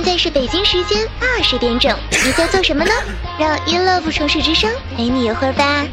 现在是北京时间二十点整，你在做什么呢？让 In Love 城市之声陪你一会儿吧。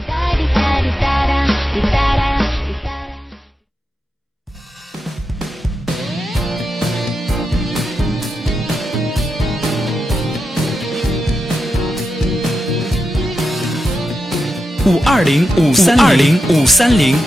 五二零五三二零五三零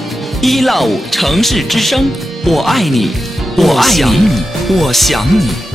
一 love 城市之声，我爱你，我想你，我想你。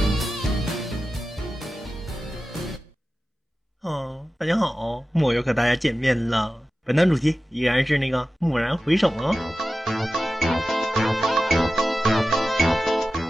又和大家见面了。本档主题依然是那个蓦然回首啊。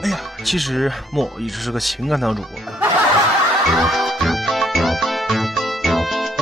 哎呀，其实木偶一直是个情感档主播。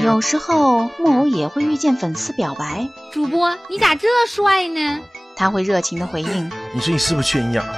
有时候木偶也会遇见粉丝表白，主播你咋这帅呢？他会热情的回应。你说你是不是缺营养啊？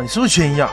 你是不是缺营养？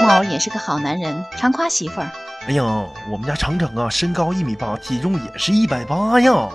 木偶也是个好男人，常夸媳妇儿。哎呀，我们家程程啊，身高一米八，体重也是一百八呀。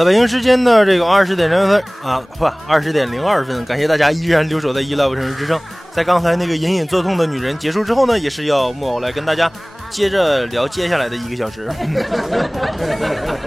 的，北京时间的这个二十点零分啊，不，二十点零二分。感谢大家依然留守在一 love 城市之声。在刚才那个隐隐作痛的女人结束之后呢，也是要木偶来跟大家接着聊接下来的一个小时。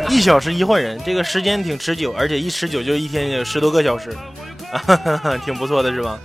一小时一换人，这个时间挺持久，而且一持久就一天有十多个小时，啊，挺不错的是吧？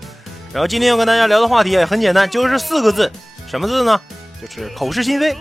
然后今天要跟大家聊的话题也很简单，就是四个字，什么字呢？就是口是心非。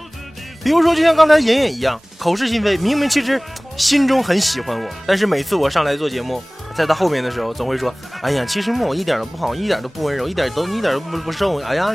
比如说，就像刚才隐隐一样，口是心非，明明其实。心中很喜欢我，但是每次我上来做节目，在他后面的时候，总会说：“哎呀，其实木偶一点都不好，一点都不温柔，一点都一点都不不受。哎呀，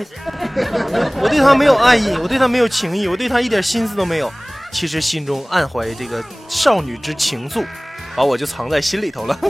我对他没有爱意，我对他没有情意，我对他一点心思都没有。其实心中暗怀这个少女之情愫，把我就藏在心里头了。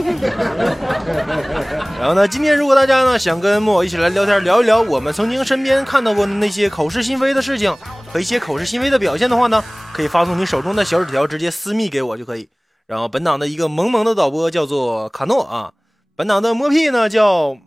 然后呢，今天如果大家呢想跟木偶一起来聊天，聊一聊我们曾经身边看到过的那些口是心非的事情和一些口是心非的表现的话呢？可以发送你手中的小纸条，直接私密给我就可以。然后本档的一个萌萌的导播叫做卡诺啊，本档的摸屁呢叫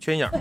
缺心眼儿，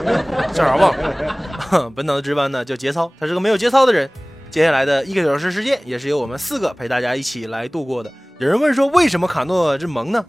叫啥忘了。本档的值班呢叫节操，他是个没有节操的人。接下来的一个小时时间也是由我们四个陪大家一起来度过的。有人问说为什么卡诺这萌呢？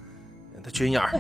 他缺心眼儿。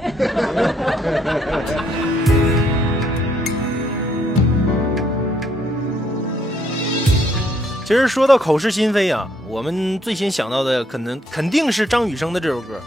其实说到口是心非啊，我们最先想到的可能肯定是张雨生的这首歌，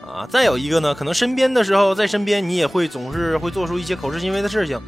啊，再有一个呢，可能身边的时候在身边，你也会总是会做出一些口是心非的事情，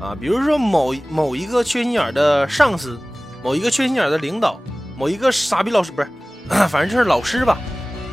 啊，比如说某某一个缺心眼的上司，某一个缺心眼的领导，某一个傻逼老师，不是，反正就是老师吧，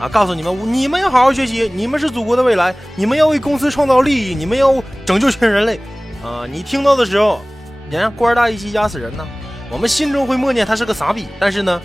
啊，告诉你们，你们要好好学习，你们是祖国的未来，你们要为公司创造利益，你们要拯救全人类，啊，你听到的时候，你看官大一级压死人呢。我们心中会默念他是个傻逼，但是呢，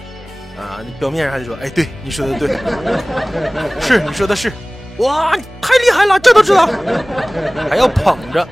啊，表面上还得说，哎，对，你说的对，是你说的是，哇，太厉害了，这都知道，还要捧着，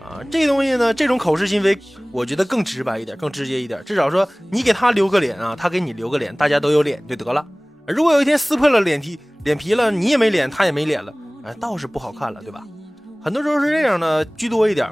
啊，这东西呢，这种口是心非，我觉得更直白一点，更直接一点，至少说你给他留个脸啊，他给你留个脸，大家都有脸就得了。如果有一天撕破了脸皮，脸皮了，你也没脸，他也没脸了，哎，倒是不好看了，对吧？很多时候是这样的，居多一点。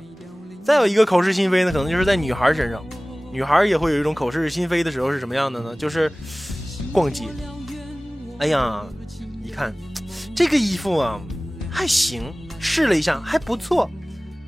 再有一个口是心非呢，可能就是在女孩身上。女孩也会有一种口是心非的时候是什么样的呢？就是逛街，哎呀，一看这个衣服啊还行，试了一下还不错，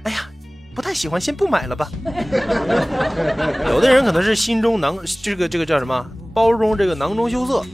哎呀，不太喜欢，先不买了吧。有的人可能是心中囊这个这个叫什么包中这个囊中羞涩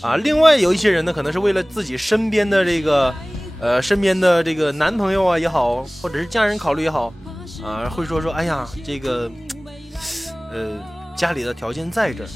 啊。另外有一些人呢，可能是为了自己身边的这个呃身边的这个男朋友啊也好，或者是家人考虑也好啊，会说说哎呀这个。呃，家里的条件在这儿，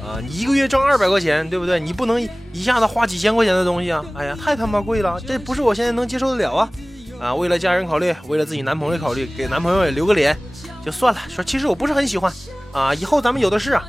啊，你一个月挣二百块钱，对不对？你不能一下子花几千块钱的东西啊！哎呀，太他妈贵了，这不是我现在能接受得了啊！啊，为了家人考虑，为了自己男朋友考虑，给男朋友也留个脸，就算了。说其实我不是很喜欢，啊，以后咱们有的是啊，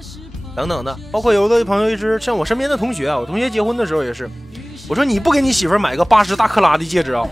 等等的。包括有的朋友一直像我身边的同学啊，我同学结婚的时候也是，我说你不给你媳妇买个八十大克拉的戒指啊？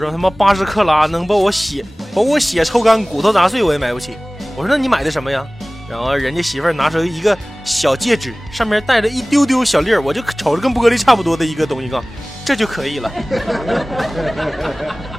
说他妈八十克拉能把我血。把我血抽干，骨头砸碎，我也买不起。我说那你买的什么呀？然后人家媳妇儿拿出一个小戒指，上面带着一丢丢小粒儿，我就瞅着跟玻璃差不多的一个东西，哥，这就可以了。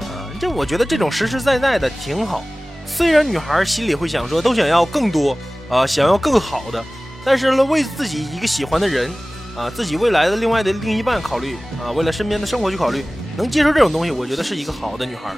啊，这我觉得这种实实在在的挺好。虽然女孩心里会想说，都想要更多啊，想要更好的，但是呢，为自己一个喜欢的人啊，自己未来的另外的另一半考虑啊，为了身边的生活去考虑，能接受这种东西，我觉得是一个好的女孩。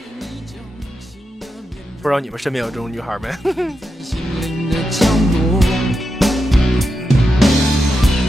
不知道你们身边有这种女孩没？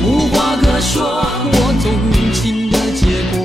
无话可说，我动情的结果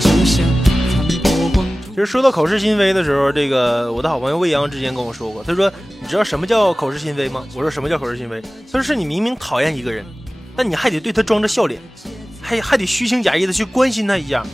就像残破光其实说到口是心非的时候，这个我的好朋友未央之前跟我说过，他说：“你知道什么叫口是心非吗？”我说：“什么叫口是心非？”他说：“是你明明讨厌一个人，但你还得对他装着笑脸，还还得虚情假意的去关心他一下，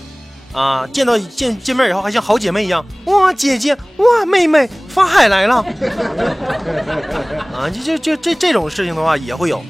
啊，见到见见面以后还像好姐妹一样，哇，姐姐，哇，妹妹，法海来了，啊，就就就这这种事情的话也会有。”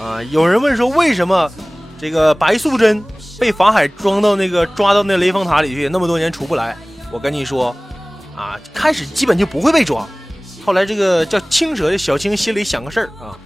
啊！有人问说，为什么这个白素贞被法海装到那个抓到那雷峰塔里去，那么多年出不来？我跟你说，啊，开始基本就不会被抓，后来这个叫青蛇的小青心里想个事儿啊，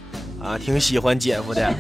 啊，挺喜欢姐夫的。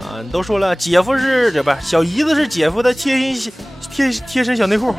啊，都说了，姐夫是这不小姨子是姐夫的贴心贴贴身小内裤，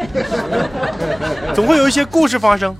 总会有一些故事发生。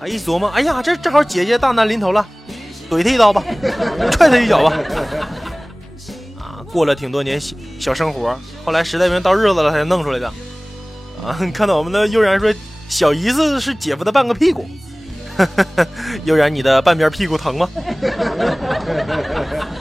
啊，一琢磨，哎呀，这正好姐姐大难临头了。怼他一刀吧，踹他一脚吧。啊，过了挺多年小生活，后来实在没到日子了，才弄出来的。啊，看到我们的悠然说，小姨子是姐夫的半个屁股。悠然，你的半边屁股疼吗？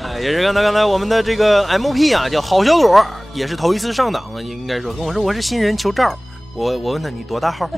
哎，也是刚才刚才我们的这个 MP 啊，叫郝小朵，也是头一次上档啊，应该说跟我说我是新人求照。我我问他你多大号？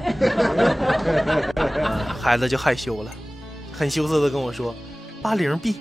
孩子就害羞了，很羞涩的跟我说。八零 B，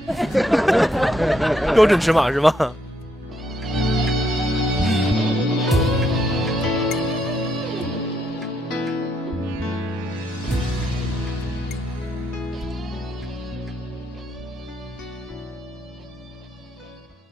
标准尺码是吗？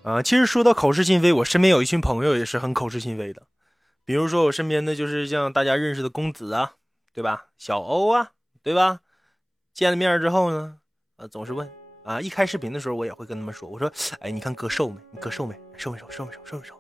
啊，其实说到口是心非，我身边有一群朋友也是很口是心非的。比如说我身边的就是像大家认识的公子啊，对吧？小欧啊，对吧？见了面之后呢，呃，总是问。啊！一开视频的时候，我也会跟他们说：“我说，哎，你看哥瘦没？你哥瘦没？瘦没瘦？瘦没瘦？瘦没瘦？”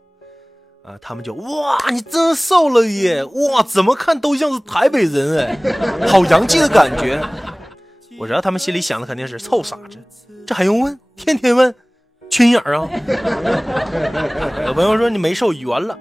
啊，他们就哇，你真瘦了耶！哇，怎么看都像是台北人哎，好洋气的感觉。我知道他们心里想的肯定是臭傻子，这还用问？天天问，缺心眼啊！有朋友说你没瘦，圆了，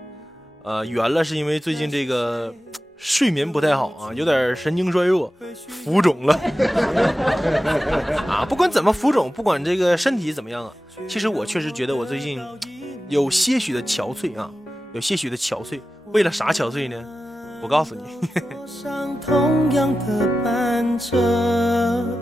呃，圆了是因为最近这个。睡眠不太好啊，有点神经衰弱，浮肿了 啊！不管怎么浮肿，不管这个身体怎么样啊，其实我确实觉得我最近有些许的憔悴啊，有些许的憔悴。为了啥憔悴呢？我告诉你。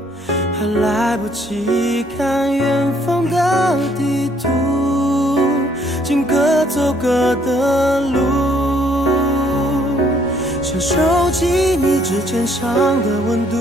收起你指尖上的温度，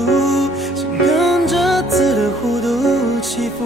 心跟着字的弧度起伏。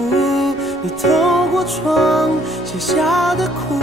你透过窗写下的苦。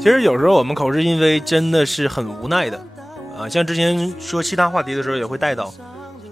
其实有时候我们口是心非真的是很无奈的啊，像之前说其他话题的时候也会带到，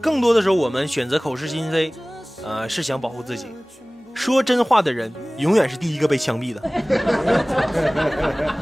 更多的时候我们选择口是心非，呃，是想保护自己。说真话的人永远是第一个被枪毙的，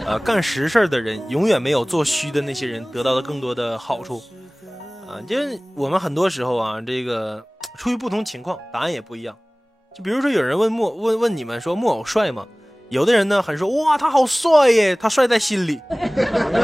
呃，干实事的人永远没有做虚的那些人得到的更多的好处，啊，就我们很多时候啊，这个出于不同情况，答案也不一样。就比如说有人问木问问你们说木偶帅吗？有的人呢很说哇他好帅耶，他帅在心里。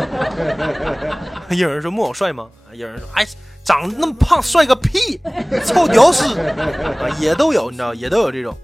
有人说木偶帅吗？有人说哎长得那么胖帅个屁，臭屌丝啊也都有，你知道也都有这种。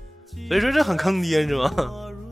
所以说这很坑爹是吗？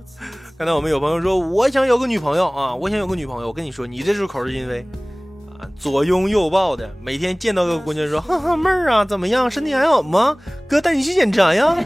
刚才我们有朋友说我想有个女朋友啊，我想有个女朋友。我跟你说，你这就是口是心非啊，左拥右抱的，每天见到个姑娘说，哼哼妹儿啊，怎么样，身体还好吗？哥带你去检查呀。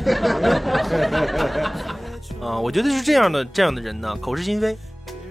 啊，我觉得是这样的，这样的人呢，口是心非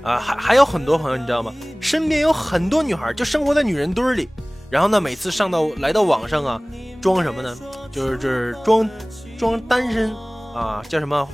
啊，还还有很多朋友，你知道吗？身边有很多女孩就生活在女人堆里，然后呢，每次上到来到网上啊，装什么呢？就是就是装装单身。啊，叫什么？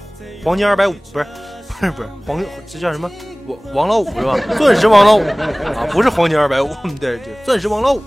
黄金二百五不是，不是不是黄，这叫什么？王王老五是吧？钻石王老五啊，不是黄金二百五，对对，钻石王老五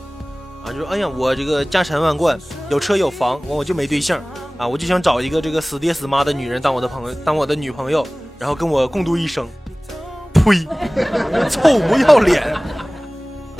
啊，就说哎呀，我这个家产万贯，有车有房，我我就没对象啊，我就想找一个这个死爹死妈的女人当我的朋友，当我的女朋友，然后跟我共度一生。呸！臭不要脸！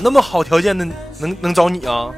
那么好条件的能能找你啊？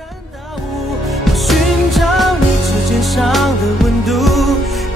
我寻找你指尖上的温度，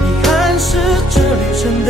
遗憾是这旅程的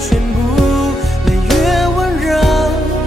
全部，泪越温热，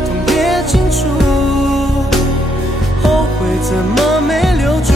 痛越清楚，后悔怎么没留住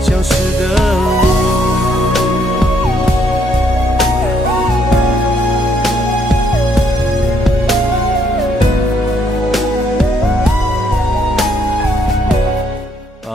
消失的我。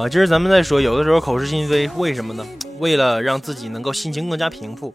今儿咱们再说，有的时候口是心非，为什么呢？为了让自己能够心情更加平复。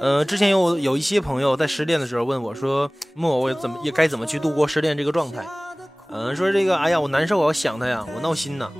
呃，之前有有一些朋友在失恋的时候问我说：“莫，我怎么也该怎么去度过失恋这个状态？”嗯、说这个，哎呀，我难受，我要想他呀，我闹心呐。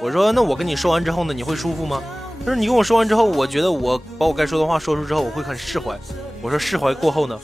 我说，那我跟你说完之后呢，你会舒服吗？他说，你跟我说完之后，我觉得我把我该说的话说出之后，我会很释怀。我说，释怀过后呢？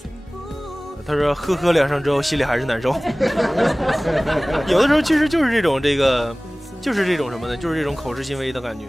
他说，呵呵两声之后，心里还是难受。有的时候其实就是这种这个。就是这种什么呢？就是这种口是心非的感觉，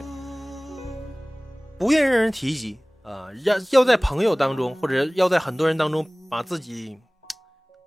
不愿让人提及啊，要要在朋友当中或者要在很多人当中把自己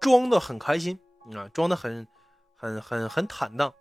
装的很开心啊，装的很很很很坦荡，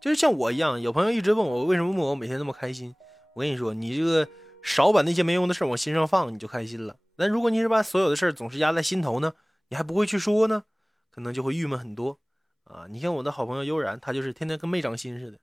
就是像我一样，有朋友一直问我为什么我每天那么开心，我跟你说，你这个少把那些没用的事往心上放，你就开心了。但如果你是把所有的事总是压在心头呢，你还不会去说呢，可能就会郁闷很多啊。你像我的好朋友悠然，他就是天天跟没长心似的。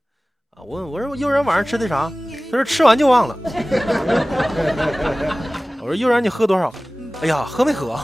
啊，我问我说悠然晚上吃的啥？他说吃完就忘了。我说悠然你喝多少？哎呀，喝没喝？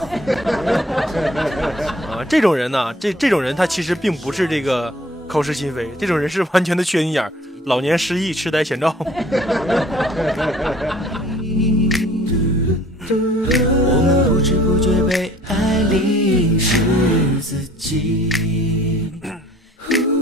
啊，这种人呢，这这种人他其实并不是这个口是心非，这种人是完全的缺心眼儿，老年失忆、痴呆、前兆。我们不知不觉被爱淋湿自己。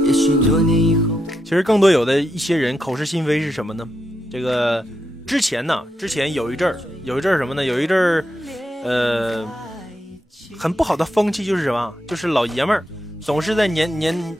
也许多年以后。其实更多有的一些人口是心非是什么呢？这个之前呢，之前有一阵儿，有一阵儿什么呢？有一阵儿，呃，很不好的风气就是什么？就是老爷们儿总是在黏黏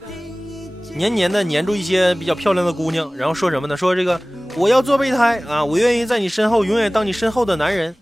黏黏的黏住一些比较漂亮的姑娘，然后说什么呢？说这个我要做备胎啊，我愿意在你身后永远当你身后的男人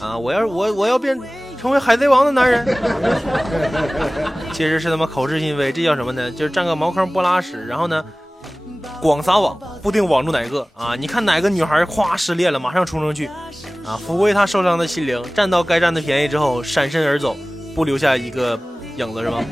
啊，我要我我要变成为海贼王的男人。其实是他妈口是心非，这叫什么呢？就是占个茅坑不拉屎，然后呢？广撒网，不定网住哪个啊？你看哪个女孩夸失恋了，马上冲上去，啊，抚慰她受伤的心灵，占到该占的便宜之后，闪身而走，不留下一个影子是吗？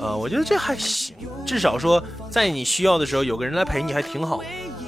啊，我觉得这还行，至少说在你需要的时候有个人来陪你还挺好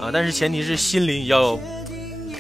啊。但是前提是心里要，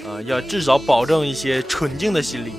啊，要至少保证一些纯净的心理。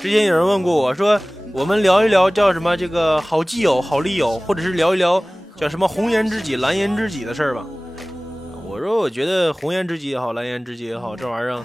之前有人问过我说，我们聊一聊叫什么这个好基友、好利友，或者是聊一聊。叫什么红颜知己、蓝颜知己的事儿吧？我说，我觉得红颜知己也好，蓝颜知己也好，这玩意儿，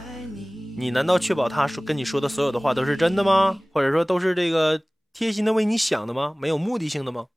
你难道确保他说跟你说的所有的话都是真的吗？或者说都是这个贴心的为你想的吗？没有目的性的吗？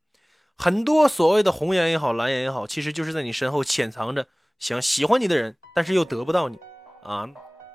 很多所谓的红颜也好，蓝颜也好，其实就是在你身后潜藏着想喜欢你的人，但是又得不到你啊。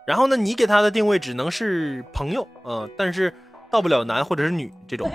然后呢，你给他的定位只能是朋友啊，但是。到不了男或者是女这种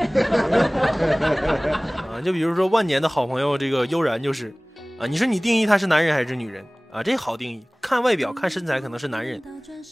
就比如说万年的好朋友这个悠然就是啊，你说你定义他是男人还是女人啊？这好定义，看外表看身材可能是男人，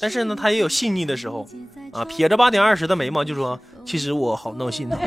但是呢他也有细腻的时候啊，撇着八点二十的眉毛就说其实我好闹心啊，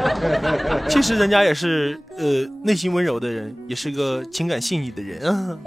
其实人家也是呃内心温柔的人，也是个情感细腻的人啊，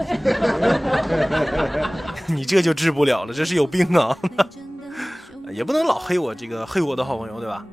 你这就治不了了，这是有病啊。也不能老黑我这个黑我的好朋友，对吧？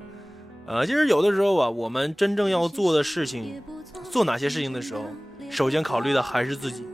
呃，其实有的时候啊，我们真正要做的事情，做哪些事情的时候，首先考虑的还是自己。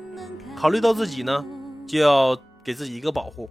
考虑到自己呢，就要给自己一个保护。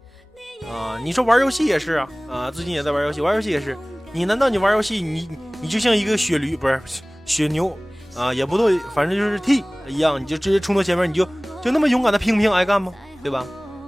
啊，你说玩游戏也是啊，啊，最近也在玩游戏，玩游戏也是。你难道你玩游戏，你你就像一个血驴，不是血牛啊，也不对，反正就是 T 一样，你就直接冲到前面，你就就那么勇敢的拼拼挨干吗？对吧？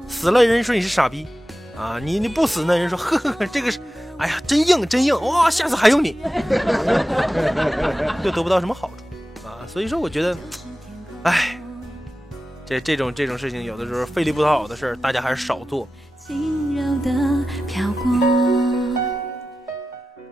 死了人说你是傻逼。啊，你你不死，那人说 呵呵呵，这个是，哎呀，真硬真硬哇，下次还用你，又得不到什么好处啊，所以说我觉得，哎，这这种这种事情，有的时候费力不讨好的事儿，大家还是少做。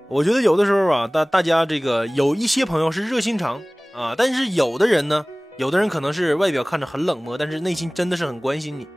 我觉得有的时候啊，大大家这个有一些朋友是热心肠啊，但是有的人呢，有的人可能是外表看着很冷漠，但是内心真的是很关心你，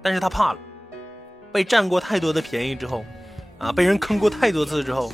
但是他怕了。被占过太多的便宜之后，啊，被人坑过太多次之后，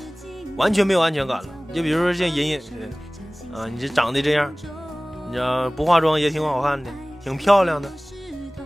完全没有安全感了。就比如说像隐隐，啊，你这长得这样，知道不化妆也挺好看的，挺漂亮的，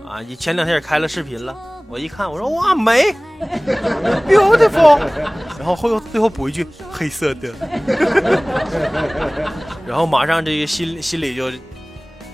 啊，你前两天也开了视频了，我一看我说哇美，beautiful，然后后最后补一句黑色的，然后马上这个心心里就，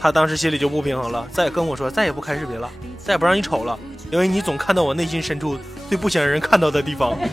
他当时心里就不平衡了，再跟我说再也不开视频了，再也不让你瞅了，因为你总看到我内心深处最不想让人看到的地方。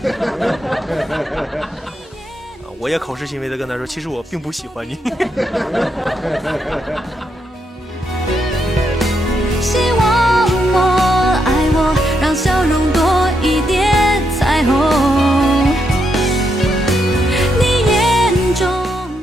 我也口是心非的跟他说，其实我并不喜欢你。希望我爱我，让笑容多一点彩虹。你眼中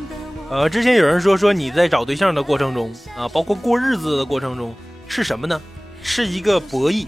的我。呃，之前有人说说你在找对象的过程中啊，包括过日子的过程中，是什么呢？是一个博弈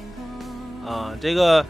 啊。这个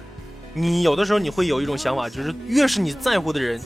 你有的时候你会有一种想法，就是越是你在乎的人。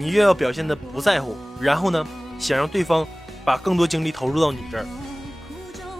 你越要表现的不在乎，然后呢，想让对方把更多精力投入到你这儿，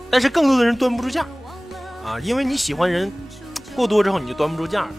但是更多的人端不住架，啊，因为你喜欢人过多之后，你就端不住架了，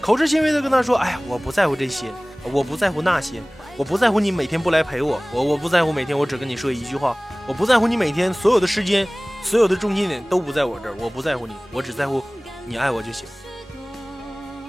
口是心非的跟他说：“哎呀，我不在乎这些，我不在乎那些，我不在乎你每天不来陪我，我我不在乎每天我只跟你说一句话，我不在乎你每天所有的时间，所有的重心点都不在我这儿，我不在乎你，我只在乎你爱我就行。”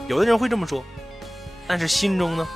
有的人会这么说，但是心中呢？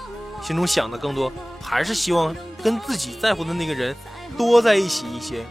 心中想的更多，还是希望跟自己在乎的那个人多在一起一些，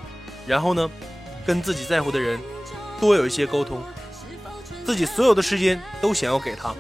然后呢，跟自己在乎的人多有一些沟通，自己所有的时间都想要给他，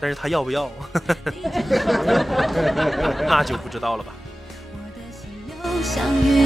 但是他要不要，那就不知道了吧。在你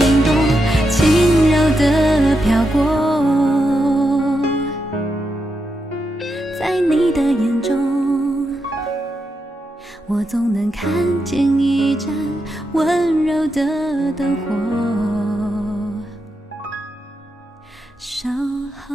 的的眼中。我总能看见一盏温柔的灯火，守候。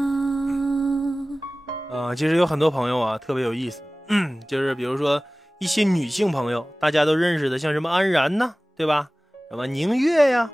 啊，其实有很多朋友啊，特别有意思，嗯 就是比如说一些女性朋友，大家都认识的，像什么安然呐，对吧？什么宁月呀，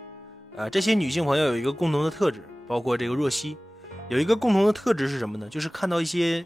啊，这些女性朋友有一个共同的特质，包括这个若曦，有一个共同的特质是什么呢？就是看到一些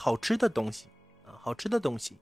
好吃的东西啊，好吃的东西。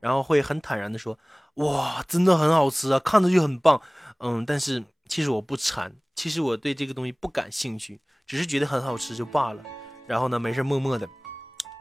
然后会很坦然的说：“哇，真的很好吃啊，看着就很棒。嗯，但是其实我不馋，其实我对这个东西不感兴趣，只是觉得很好吃就罢了。然后呢，没事默默的，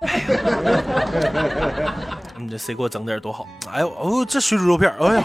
哎呀，你这谁给我整点多好？哎呦，哦，这水煮肉片，哎呀，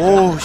哦，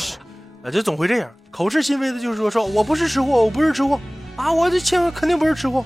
啊，就总会这样，口是心非的，就是说说我不是吃货，我不是吃货啊，我这千万肯定不是吃货，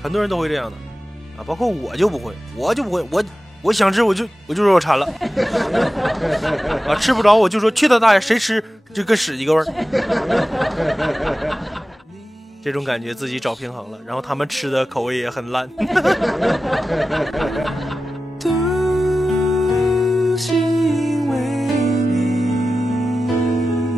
很多人都会这样的啊，包括我就不会，我就不会，我。”我想吃，我就我就说我馋了，啊，吃不着我就说去他大爷，谁吃就跟屎一个味儿。这种感觉自己找平衡了，然后他们吃的口味也很烂。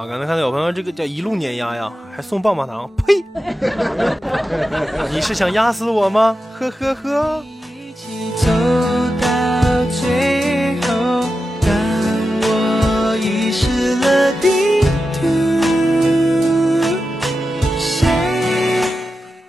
啊，刚才看到有朋友这个叫一路碾压呀，还送棒棒糖，呸！你是想压死我吗？呵呵呵。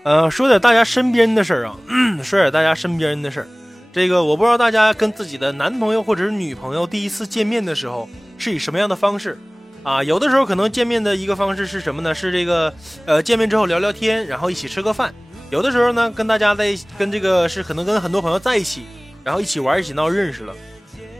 呃，说点大家身边的事儿啊，说点大家身边的事儿。这个我不知道大家跟自己的男朋友或者是女朋友第一次见面的时候是以什么样的方式啊？有的时候可能见面的一个方式是什么呢？是这个呃，见面之后聊聊天，然后一起吃个饭。有的时候呢，跟大家在跟这个是可能跟很多朋友在一起，然后一起玩一起闹认识了，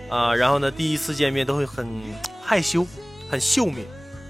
啊，然后呢第一次见面都会很害羞，很秀敏，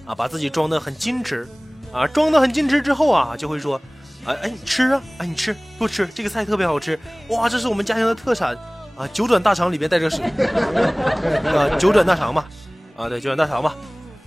啊，把自己装得很矜持，啊，装得很矜持之后啊，就会说，哎哎你吃啊，哎你吃多吃，这个菜特别好吃，哇，这是我们家乡的特产，啊，九转大肠里面带着水，啊，九转大肠嘛，啊对，九转大肠嘛，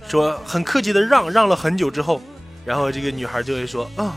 说很客气的让让了很久之后，然后这个女孩就会说，啊。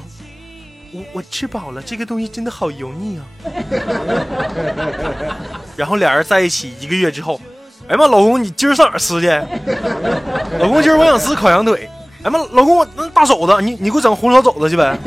我我吃饱了，这个东西真的好油腻啊！然后俩人在一起一个月之后，哎妈，老公你今儿上哪儿吃去？老公今儿我想吃烤羊腿。哎妈，老公我那大肘子，你你给我整红烧肘子去呗。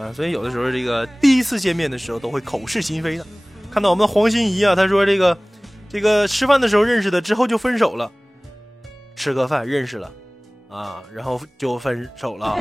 啊，所以有的时候这个第一次见面的时候都会口是心非的。看到我们的黄心怡啊，她说这个这个吃饭的时候认识的，之后就分手了。吃个饭认识了，啊，然后就分手了。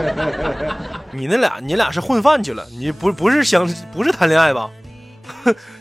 你那俩，你俩是混饭去了？你不不是相不是谈恋爱吧？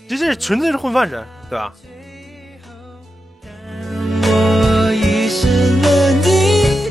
这 这纯粹是混饭吃，对吧？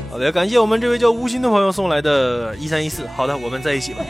好的，感谢我们这位叫吴昕的朋友送来的一三一四。好的，我们在一起吧。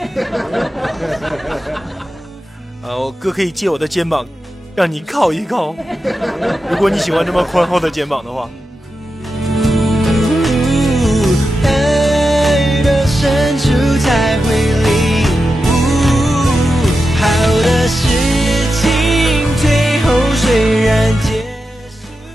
呃，我哥可以借我的肩膀让你靠一靠。如果你喜欢这么宽厚的肩膀的话。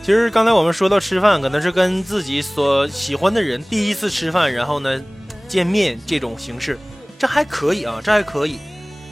其实刚才我们说到吃饭，可能是跟自己所喜欢的人第一次吃饭，然后呢见面这种形式，这还可以啊，这还可以。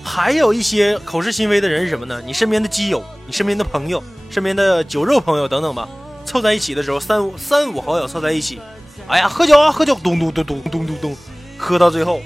还有一些口是心非的人是什么呢？你身边的基友、你身边的朋友、身边的酒肉朋友等等吧，凑在一起的时候，三五三五好友凑在一起，哎呀，喝酒啊，喝酒，咚咚咚咚咚咚咚，喝到最后，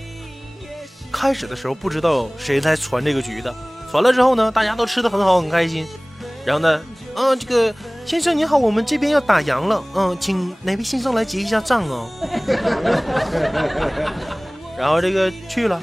开始的时候不知道谁在传这个局的，传了之后呢，大家都吃的很好，很开心。然后呢，嗯、这个先生您好，我们这边要打烊了，嗯，请哪位先生来结一下账哦。然后这个去了，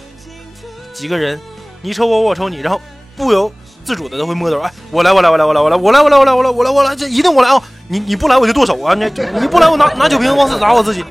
几个人，你瞅我，我瞅你，然后不由自主的都会摸头，哎，我来，我来，我来，我来，我来，我来，我来，我来，我来，我来，我来，这一定我来啊！你你不来我就剁手啊！你你不来我拿拿酒瓶往死砸我自己。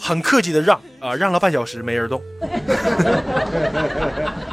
很客气的让啊，让了半小时没人动，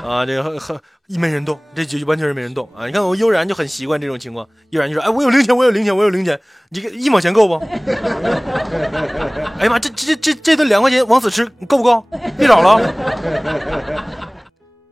啊，这个很很没人动，这就完全是没人动啊！你看我悠然就很习惯这种情况，悠然就说：“哎，我有零钱，我有零钱，我有零钱，你给一毛钱够不？” 哎呀妈，这这这这顿两块钱往死吃，够不够？别找了。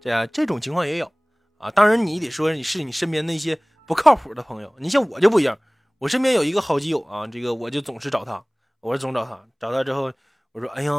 这样这种情况也有啊，当然你得说你是你身边那些不靠谱的朋友，你像我就不一样，我身边有一个好基友啊，这个我就总是找他，我是总找他，找他之后。我说：“哎呀，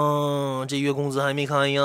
这月工资还没开呀！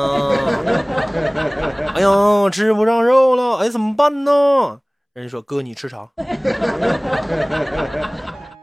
哎呀，吃不上肉了，哎，怎么办呢？”人家说：“哥，你吃啥？”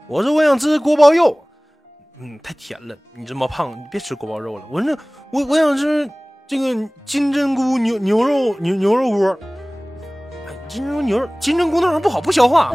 我说：“我想吃锅包肉。”嗯，太甜了，你这么胖，你别吃锅包肉了。我说：“我我想吃这个金针菇牛牛肉牛牛肉锅。”哎，金针菇牛肉金针菇那玩意儿不好，不消化。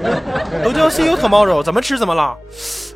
都叫 see you tomorrow，怎么吃怎么拉。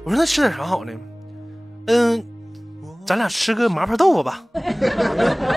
我说：“那吃点啥好呢？”嗯。咱俩吃个麻婆豆腐吧，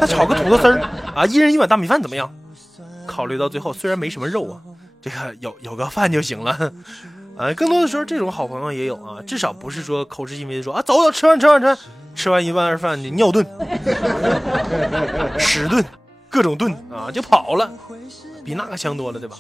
再炒个土豆丝儿啊，一人一碗大米饭怎么样？考虑到最后，虽然没什么肉啊，这个有有个饭就行了。啊，更多的时候这种好朋友也有啊，至少不是说口是心非的说啊，走走，吃完吃完吃完，吃完一碗饭就尿遁、屎遁、各种遁啊，就跑了，比那个强多了，对吧？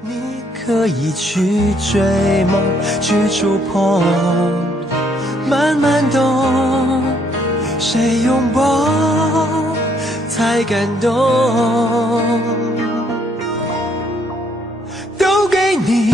你可以去追梦，去触碰，慢慢懂。谁拥抱才感动？都给你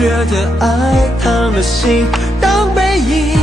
觉得爱烫了心当背影，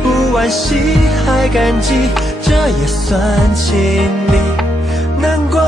不惋惜还感激，这也算亲密，能关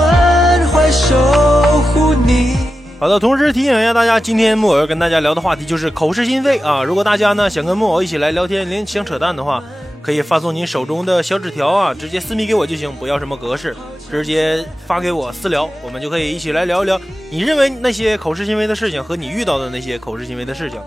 怀守护你。好的，同时提醒一下大家，今天木偶要跟大家聊的话题就是口是心非啊。如果大家呢想跟木偶一起来聊天、连想扯淡的话，可以发送您手中的小纸条啊，直接私密给我就行，不要什么格式，直接发给我私聊，我们就可以一起来聊一聊你认为那些口是心非的事情和你遇到的那些口是心非的事情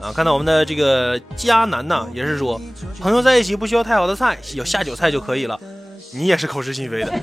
啊。看到我们的这个迦南呐，也是说朋友在一起不需要太好的菜，有下酒菜就可以了。你也是口是心非的。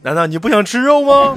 难道你不想吃肉吗？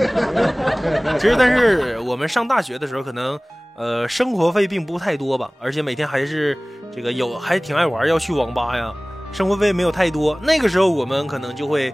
其实，但是我们上大学的时候，可能呃生活费并不太多吧，而且每天还是这个有还挺爱玩，要去网吧呀，生活费没有太多。那个时候我们可能就会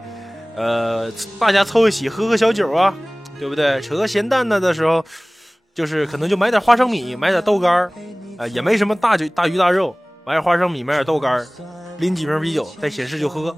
呃大家凑一起喝个小酒啊，对不对？扯个闲蛋呢的时候，就是可能就买点花生米，买点豆干儿，啊也没什么大酒大鱼大肉，买点花生米，买点豆干儿，拎几瓶啤酒在寝室就喝。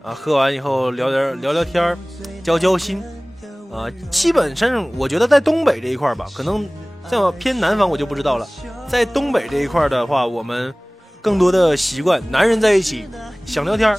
啊，喝完以后聊点聊聊天儿，交交心，啊，基本上我觉得在东北这一块吧，可能在我偏南方我就不知道了。在东北这一块儿的话，我们更多的习惯，男人在一起想聊天，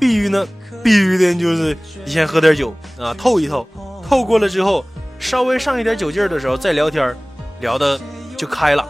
必须呢，必须的就是你先喝点酒啊，透一透，透过了之后，稍微上一点酒劲儿的时候再聊天，聊的就开了，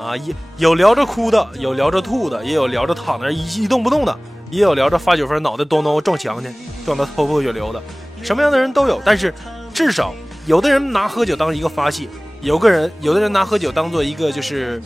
啊，有有聊着哭的，有聊着吐的，也有聊着躺那一一动不动的。也有聊着发酒疯，脑袋咚咚撞墙去，撞得头破血流的，什么样的人都有。但是，至少有的人拿喝酒当一个发泄，有个人，有的人拿喝酒当做一个就是，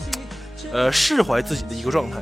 呃，释怀自己的一个状态。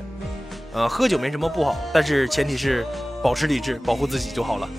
呃，喝酒没什么不好，但是前提是保持理智，保护自己就好了。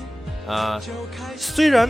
啊，虽然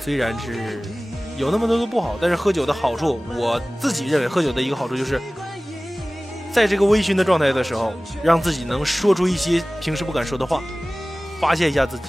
虽然是有那么多的不好，但是喝酒的好处，我自己认为喝酒的一个好处就是在这个微醺的状态的时候，让自己能说出一些平时不敢说的话，发泄一下自己，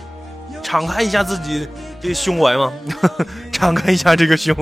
敞开一下自己这胸怀嘛，敞开一下这个胸。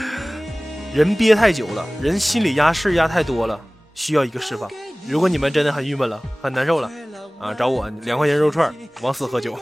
人憋太久了，人心里压事压太多了，需要一个释放。如果你们真的很郁闷了，很难受了，啊，找我两块钱肉串，往死喝酒。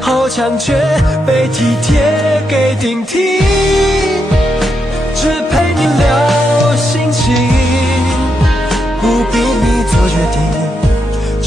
好强却被体贴给顶替，只陪你聊心情，不逼你做决定，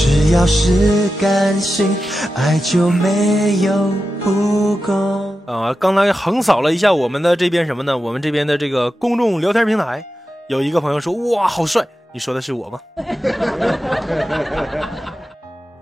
只要是甘心，爱就没有不公。啊，刚才横扫了一下我们的这边什么呢？我们这边的这个公众聊天平台，有一个朋友说：“哇，好帅！”你说的是我吗？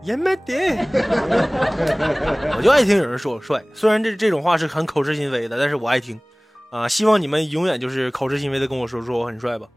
也没得，我就爱听有人说我帅。虽然这这种话是很口是心非的，但是我爱听。啊，希望你们永远就是口是心非的跟我说说我很帅吧。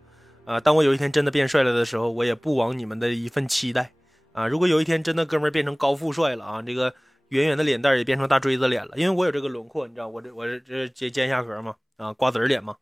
啊，当我有一天真的变帅了的时候，我也不枉你们的一份期待。啊，如果有一天真的哥们儿变成高富帅了啊，这个圆圆的脸蛋也变成大锥子脸了，因为我有这个轮廓，你知道我这我这这尖尖下颌嘛，啊，瓜子脸嘛。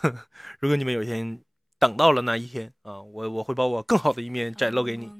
如果你们有一天。等到了那一天啊，我我会把我更好的一面展露给你。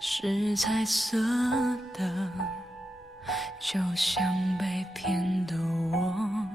是彩色的，就像被骗的我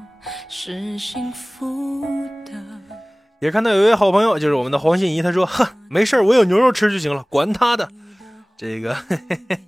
是幸福的。也看到有一位好朋友，就是我们的黄心怡，他说：“呵，没事我有牛肉吃就行了，管他的。”这个嘿嘿嘿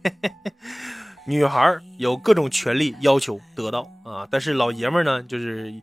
女孩有各种权利要求得到啊，但是老爷们呢，就是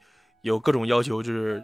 有各种要求，就是。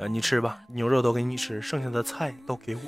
呃，你吃吧，牛肉都给你吃，剩下的菜都给我。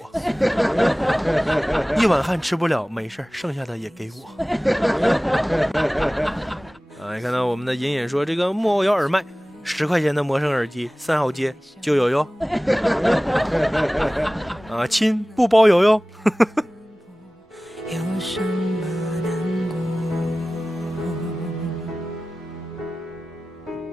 一碗饭吃不了没事剩下的也给我。啊，你看到我们的隐隐说这个木偶摇耳麦，十块钱的魔声耳机，三号街就有哟。啊，亲不包邮哟。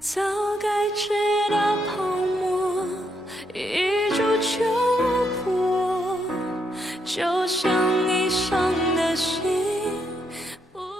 早该知道泡沫一触就破，就像你伤的心。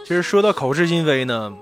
其实说到口是心非呢，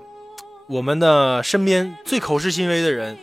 我们的身边最口是心非的人，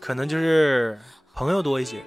可能就是朋友多一些。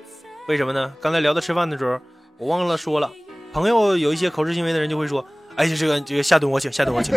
为什么呢？刚才聊到吃饭的时候，我忘了说了，朋友有一些口是心非的人就会说：“哎，这个这个下顿我请，下顿我请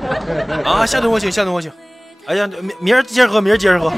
啊，下顿我请，下顿我请。”哎呀，明明儿接着喝，明儿接着喝，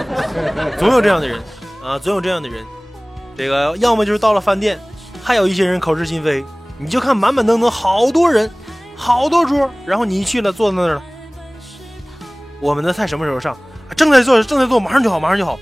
总有这样的人啊，总有这样的人。这个要么就是到了饭店，还有一些人口是心非。你就看满满登登好多人，好多桌，然后你一去了，坐在那儿了。我们的菜什么时候上？正在做，正在做，马上就好，马上就好。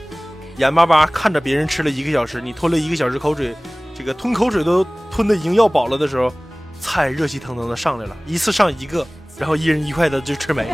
眼巴巴看着别人吃了一个小时，你吞了一个小时口水，这个吞口水都吞的已经要饱了的时候，菜热气腾腾的上来了，一次上一个。然后一人一块的就吃没，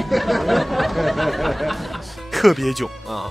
特别囧啊！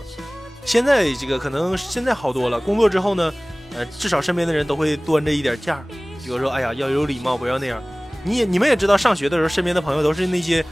现在这个可能现在好多了，工作之后呢，呃，至少身边的人都会端着一点架，比如说，哎呀，要有礼貌，不要那样。你也你们也知道，上学的时候，身边的朋友都是那些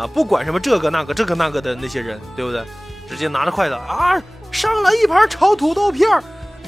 啊，不管什么这个那个这个那个的那些人，对不对？直接拿着筷子啊，上来一盘炒土豆片儿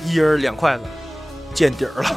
一人两筷子，见底儿了。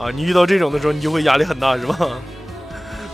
啊，你遇到这种的时候，你就会压力很大，是吧？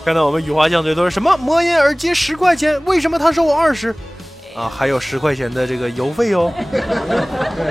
看到我们雨花酱最多什么魔音耳机十块钱，为什么他收我二十？啊，还有十块钱的这个邮费哦，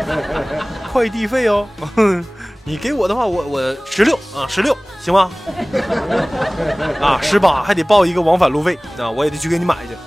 快递费哦。你给我的话，我我十六啊，十六行吗？啊，十八还得报一个往返路费啊，我也得去给你买去。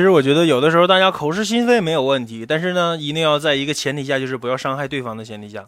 其实我觉得有的时候大家口是心非没有问题，但是呢，一定要在一个前提下，就是不要伤害对方的前提下。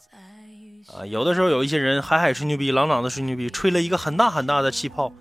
啊，有的时候有一些人海海吹牛逼，朗朗的吹牛逼，吹了一个很大很大的气泡，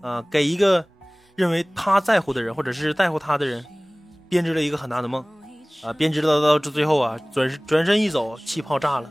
啊，给一个认为他在乎的人，或者是在乎他的人，编织了一个很大的梦，啊，编织到到这最后啊，转转身一走，气泡炸了，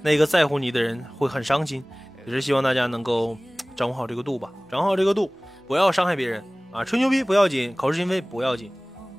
那个在乎你的人会很伤心。也是希望大家能够掌握好这个度吧，掌握好这个度，不要伤害别人啊，吹牛逼不要紧，口是心非不要紧，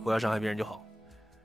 不要伤害别人就好。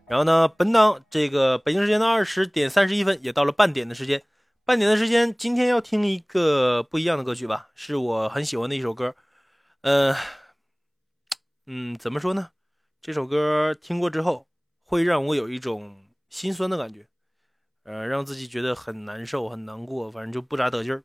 然后呢，本档这个北京时间的二十点三十一分，也到了半点的时间。半点的时间，今天要听一个不一样的歌曲吧，是我很喜欢的一首歌。呃，嗯，怎么说呢？这首歌听过之后，会让我有一种心酸的感觉，呃，让自己觉得很难受、很难过，反正就不咋得劲儿。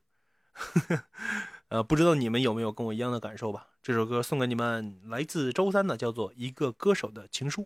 呃，不知道你们有没有跟我一样的感受吧？这首歌送给你们，来自周三的，叫做《一个歌手的情书》。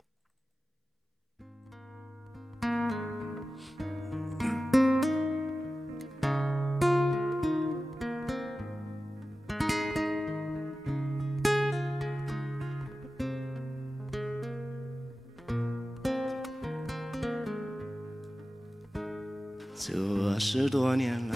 这十多年来，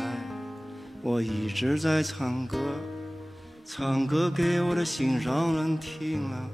我一直在唱歌，唱歌给我的心上人听了。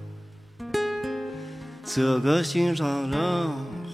这个心上人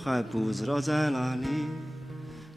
还不知道在哪里，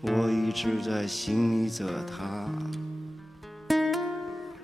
我一直在心里着他。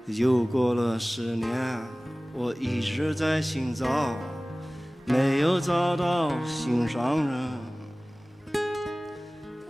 又过了十年，我一直在寻找，没有找到心上人。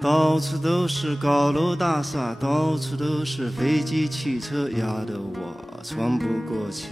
到处都是高楼大厦，到处都是飞机汽车，压得我喘不过气。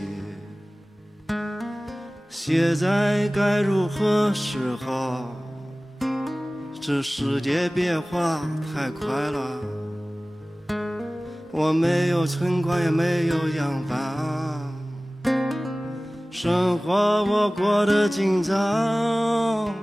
现在该如何是好？这世界变化太快了，我没有存款，也没有洋房，生活我过得紧张。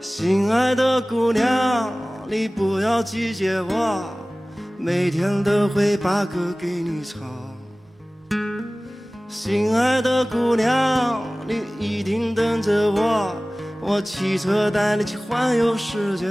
亲爱的姑娘，你不要拒绝我，每天都会把歌给你唱。心爱的姑娘，你一定等着我，我骑车带你去环游世界。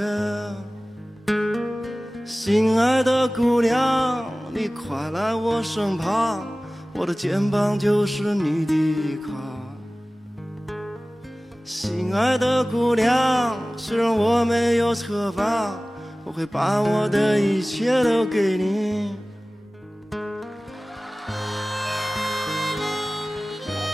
心爱的姑娘，你快来我身旁，我的肩膀就是你的依靠。心爱的姑娘，虽然我没有车房，我会把我的一切都给你。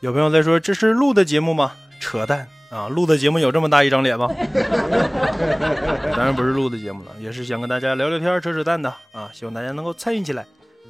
有朋友在说这是录的节目吗？扯淡啊！录的节目有这么大一张脸吗？当然不是录的节目了，也是想跟大家聊聊天、扯扯淡的啊！希望大家能够参与起来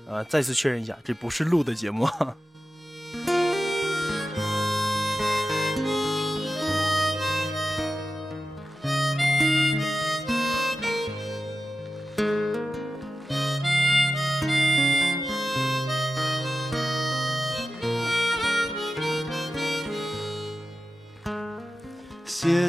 啊！再次确认一下，这不是录的节目。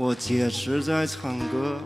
我坚持在唱歌，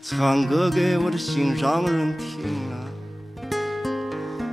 唱歌给我的心上人听了。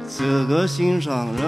这个心上人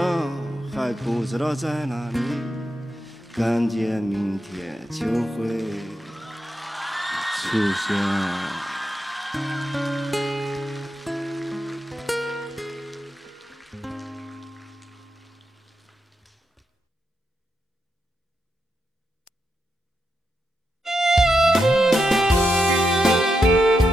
还不知道在哪里，感觉明天就会出现。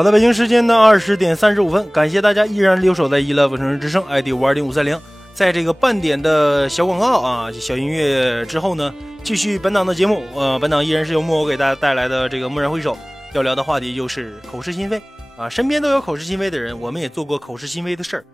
好的，北京时间的二十点三十五分，感谢大家依然留守在一 love 城市之声 ID 五二零五三零。在这个半点的小广告啊、小音乐之后呢，继续本档的节目。呃，本档依然是由木偶给大家带来的这个蓦然回首，要聊的话题就是口是心非啊。身边都有口是心非的人，我们也做过口是心非的事儿。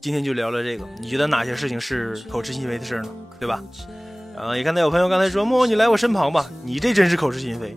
今天就聊聊这个，你觉得哪些事情是口是心非的事儿呢？对吧？啊，也看到有朋友刚才说，木偶你来我身旁吧，你这真是口是心非！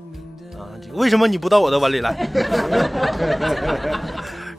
为什么你不到我的碗里来？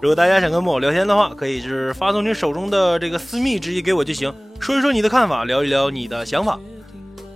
如果大家想跟木偶聊天的话，可以就是发送你手中的这个私密直接给我就行，说一说你的看法，聊一聊你的想法。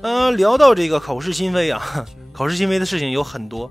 呃，聊到这个口是心非啊，口是心非的事情有很多，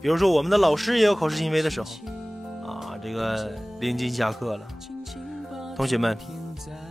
比如说我们的老师也有口是心非的时候啊。这个临近下课了，同学们，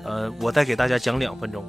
呃，我再给大家讲两分钟。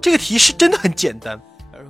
这个题是真的很简单，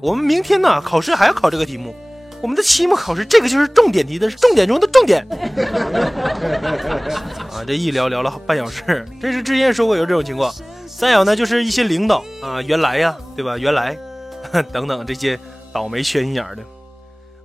我们明天呢考试还要考这个题目。我们的期末考试，这个就是重点题的重点中的重点。啊，这一聊聊了半小时，这是之前说过有这种情况。再有呢，就是一些领导啊，原来呀，对吧？原来 等等这些倒霉缺心眼的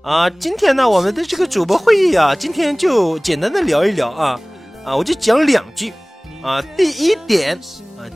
啊。今天呢，我们的这个主播会议啊，今天就简单的聊一聊啊啊，我就讲两句啊。第一点啊，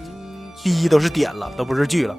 第一都是点了，都不是句了。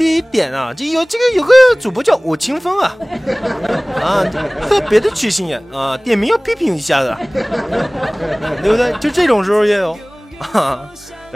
第一点啊，这有这个有个主播叫我清风啊，啊，特别的缺心眼啊，点名要批评一下子，对不对？就这种时候也有啊，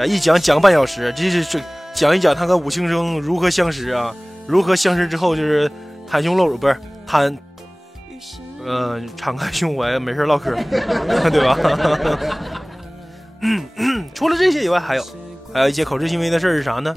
一讲讲半小时，这是这讲一讲他跟武清生如何相识啊，如何相识之后就是袒胸露乳，不是袒，嗯，敞开胸怀，没事唠嗑，对吧？嗯，除了这些以外，还有还有一些口是心非的事儿是啥呢？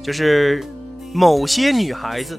就是。某些女孩子，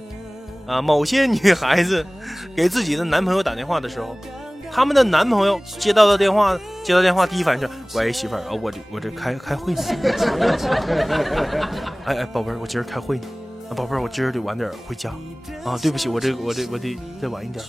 啊，某些女孩子 给自己的男朋友打电话的时候，他们的男朋友接到的电话，接到电话第一反应是：喂，媳妇儿啊，我这我这开开会呢。哎哎，宝贝儿，我今儿开会呢。啊，宝贝儿，我今儿得晚点回家。啊，对不起，我这我这我得再晚一点。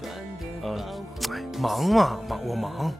嗯，哎，忙嘛，忙我忙。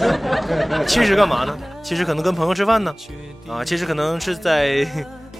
其实干嘛呢？其实可能跟朋友吃饭呢。啊，其实可能是在。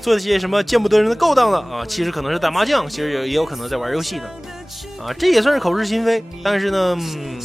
做一些什么见不得人的勾当了啊，其实可能是打麻将，其实也也有可能在玩游戏呢，啊，这也算是口是心非。但是呢，嗯，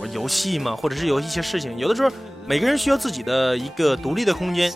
我游戏嘛，或者是有一些事情，有的时候每个人需要自己的一个独立的空间，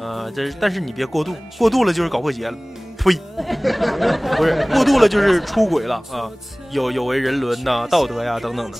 呃，这但是你别过度，过度了就是搞破鞋了，呸，不是过度了就是出轨了啊，有有违人伦呐、道德呀等等的，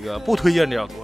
这个不推荐这样做。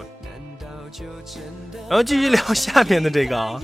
然后继续聊下边的这个啊，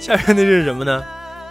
下边的是什么呢？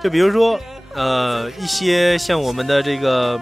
就比如说，呃，一些像我们的这个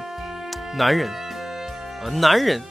男人，啊，男人，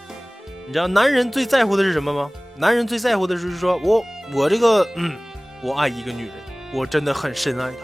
你知道男人最在乎的是什么吗？男人最在乎的就是说我，我这个，嗯，我爱一个女人，我真的很深爱她，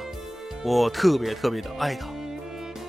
我特别特别的爱她，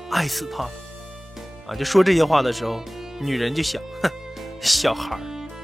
爱死她了，啊，就说这些话的时候，女人就想，哼，小孩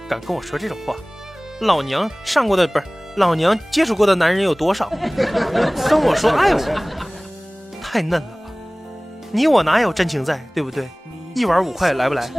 敢跟我说这种话，老娘上过的不是，老娘接触过的男人有多少？跟我说爱我。太嫩了吧！你我哪有真情在，对不对？一碗五块，来不来？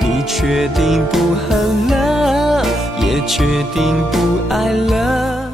你确定不恨了，也确定不爱了。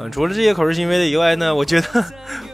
嗯，除了这些口是心非的以外呢，我觉得，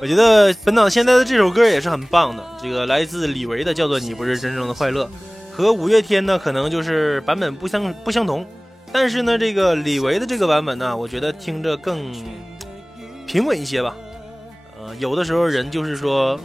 我觉得本档现在的这首歌也是很棒的。这个来自李维的，叫做《你不是真正的快乐》，和五月天呢，可能就是版本不相不相同。但是呢，这个李维的这个版本呢，我觉得听着更平稳一些吧。呃，有的时候人就是说，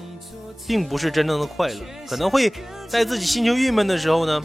并不是真正的快乐，可能会在自己心情郁闷的时候呢，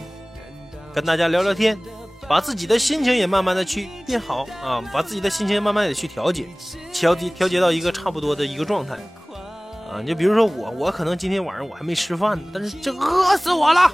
跟大家聊聊天，把自己的心情也慢慢的去变好啊，把自己的心情慢慢的去调节，调节调节到一个差不多的一个状态。啊，就比如说我，我可能今天晚上我还没吃饭呢，但是这饿死我了，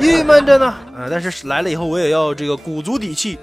郁闷着呢。啊，但是来了以后我也要这个鼓足底气，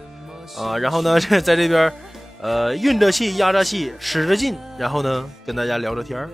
啊，然后呢这 在这边，呃，运着气，压着气，使着劲，然后呢跟大家聊着天儿。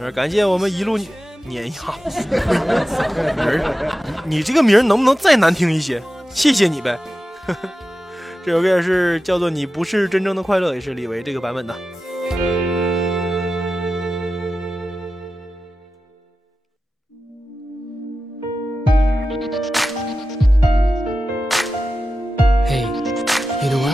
啊，感谢我们一路碾压。儿，你这个名儿能不能再难听一些？谢谢你呗。这首歌也是叫做《你不是真正的快乐》，也是李维这个版本的。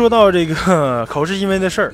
说到这个 口是心非的事儿，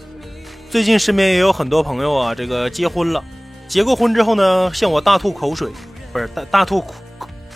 最近身边也有很多朋友啊，这个结婚了，结过婚之后呢，向我大吐口水，不是大大吐苦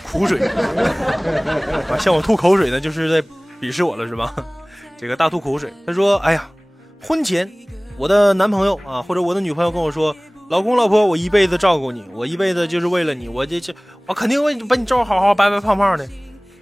苦水，啊，向我吐口水呢，就是在鄙视我了是吧？这个大吐口水，他说：“哎呀，婚前我的男朋友啊，或者我的女朋友跟我说，老公老婆，我一辈子照顾你，我一辈子就是为了你，我这这我肯定会把你照顾好好，白白胖胖的。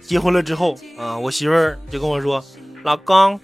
结婚了之后啊，我媳妇儿就跟我说，老公，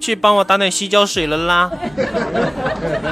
去帮我打点洗脚水了啦，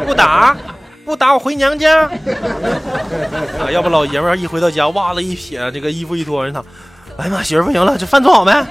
不打。”不打我回娘家啊！要不老爷们一回到家，袜子一撇，这个衣服一脱，人他，哎呀妈，媳妇不行了，这饭做好没？啊，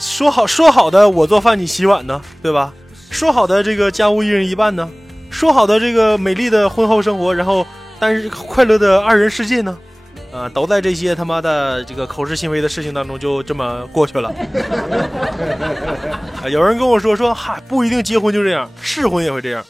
说好说好的，我做饭你洗碗呢，对吧？说好的这个家务一人一半呢？说好的这个美丽的婚后生活，然后但是快乐的二人世界呢？啊，都在这些他妈的这个口是心非的事情当中就这么过去了。啊，有人跟我说说，哈，不一定结婚就这样，试婚也会这样。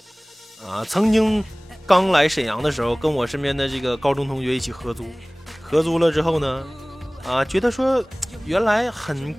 啊，曾经刚来沈阳的时候，跟我身边的这个高中同学一起合租，合租了之后呢，啊，觉得说原来很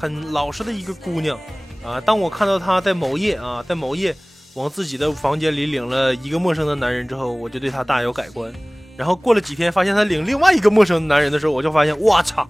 很老实的一个姑娘，啊，当我看到她在某夜啊，在某夜往自己的房间里领了一个陌生的男人之后，我就对她大有改观。然后过了几天，发现她领另外一个陌生的男人的时候，我就发现，我操，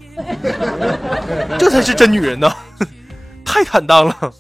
这才是真女人呢，太坦荡了。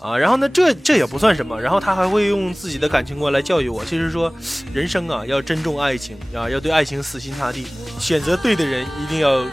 啊，然后呢，这这也不算什么，然后他还会用自己的感情观来教育我，就是说，人生啊，要珍重爱情啊，要对爱情死心塌地，选择对的人一定要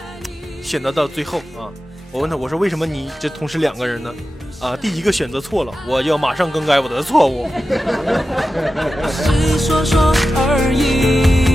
选择到最后啊。我问他，我说为什么你这同时两个人呢？啊，第一个选择错了，我要马上更改我的错误。是说说而已，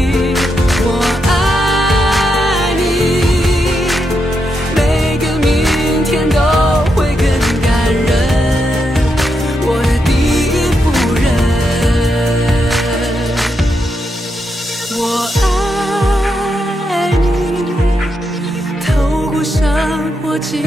进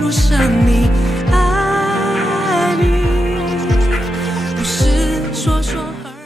入生命，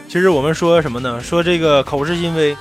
其实我们说什么呢？说这个口是心非，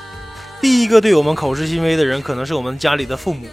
第一个对我们口是心非的人，可能是我们家里的父母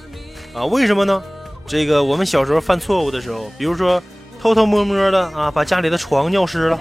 啊。为什么呢？这个我们小时候犯错误的时候，比如说偷偷摸摸的啊，把家里的床尿湿了，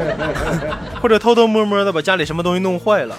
或者偷偷摸摸的把家里什么东西弄坏了，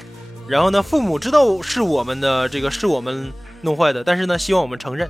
然后呢，父母知道是我们的这个是我们弄坏的，但是呢，希望我们承认。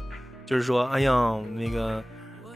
就是说，哎呀，那个，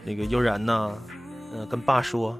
那个悠然呐，嗯，跟爸说，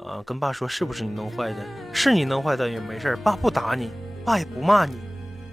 啊，跟爸说，是不是你弄坏的？是你弄坏的也没事爸不打你，爸也不骂你，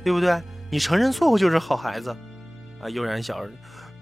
对不对？你承认错误就是好孩子，啊，悠然小，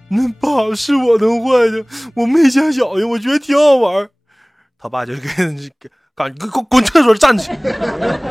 那爸是我弄坏的，我没想小心，我觉得挺好玩。他爸就给给赶给给我滚厕所站去，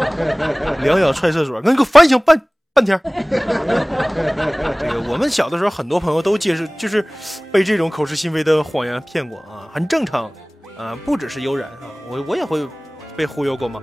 两脚踹厕所，那你给我反省半。半天 这个我们小的时候，很多朋友都接受，就是被这种口是心非的谎言骗过啊，很正常啊，不只是悠然啊，我我也会被忽悠过嘛。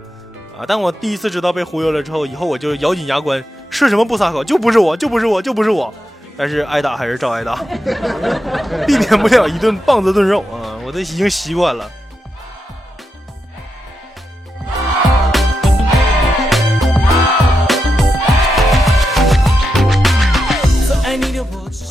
啊，但我第一次知道被忽悠了之后，以后我就咬紧牙关，是什么不撒口，就不是我，就不是我，就不是我，但是挨打还是照挨打，避免不了一顿棒子炖肉啊，我都已经习惯了。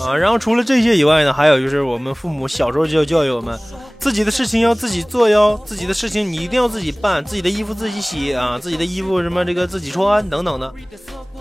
啊，然后除了这些以外呢，还有就是我们父母小时候就教育我们，自己的事情要自己做哟，自己的事情你一定要自己办，自己的衣服自己洗啊，自己的衣服什么这个自己穿等等的。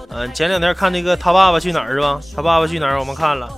嗯，前两天看那个他爸爸去哪儿是吧？他爸爸去哪儿？我们看了，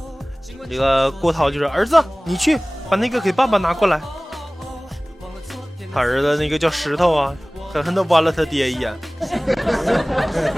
这个郭涛就说：“儿子，你去把那个给爸爸拿过来。”他儿子那个叫石头啊，狠狠地剜了他爹一眼。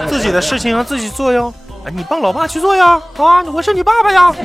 自己的事情要自己做哟。你帮老爸去做呀！啊，我是你爸爸呀。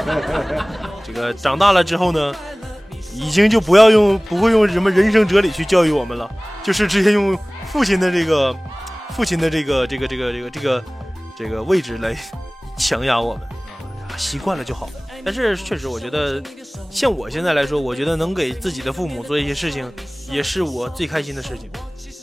这个长大了之后呢，已经就不要用不会用什么人生哲理去教育我们了，就是直接用父亲的这个父亲的这个这个这个这个这个这个位置来强压我们啊，习惯了就好。但是确实，我觉得像我现在来说，我觉得能给自己的父母做一些事情，也是我最开心的事情。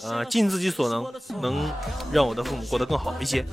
呃，尽自己所能，能让我的父母过得更好一些。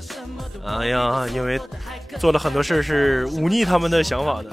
哎呀，因为做了很多事是忤逆他们的想法的，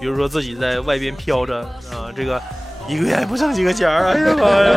比如说自己在外边飘着，啊、这个一个月还不挣几个钱儿，哎呀妈呀！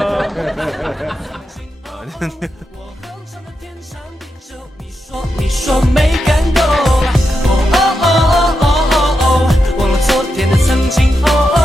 忘了昨天的曾经。哦哦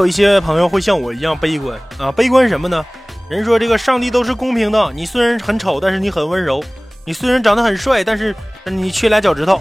有一些朋友会像我一样悲观啊，悲观什么呢？人说这个上帝都是公平的，你虽然很丑，但是你很温柔；你虽然长得很帅，但是你缺俩脚趾头。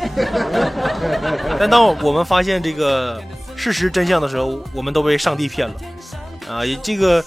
但当我们发现这个事实真相的时候，我们都被上帝骗了啊！这个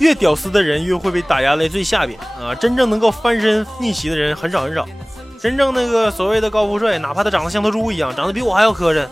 越屌丝的人越会被打压在最下边啊！真正能够翻身逆袭的人很少很少。真正那个所谓的高富帅，哪怕他长得像头猪一样，长得比我还要磕碜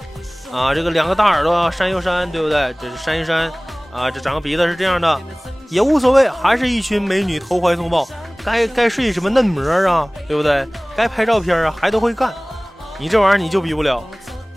啊！这个两个大耳朵扇又扇，对不对？这是扇一扇啊！这长个鼻子是这样的，也无所谓，还是一群美女投怀送抱。该该睡什么嫩模啊，对不对？该拍照片啊，还都会干。你这玩意儿你就比不了。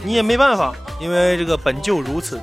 你也没办法，因为这个本就如此。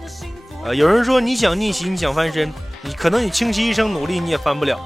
呃，有人说你想逆袭，你想翻身，你可能你倾其一生努力你也翻不了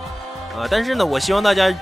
啊。但是呢，我希望大家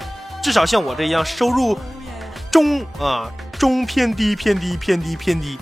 至少像我这样，收入中啊中偏低偏低偏低偏低，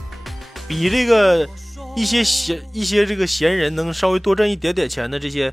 比这个一些闲一些这个闲人能稍微多挣一点点钱的这些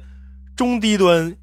中低端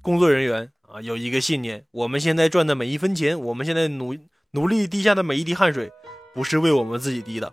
工作人员啊，有一个信念：我们现在赚的每一分钱，我们现在努努力滴下的每一滴汗水，不是为我们自己滴的。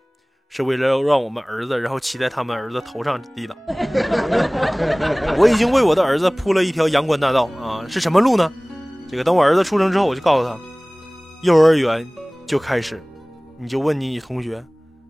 是为了让我们儿子，然后骑在他们儿子头上滴的。我已经为我的儿子铺了一条阳关大道啊！是什么路呢？这个等我儿子出生之后，我就告诉他，幼儿园就开始，你就问你你同学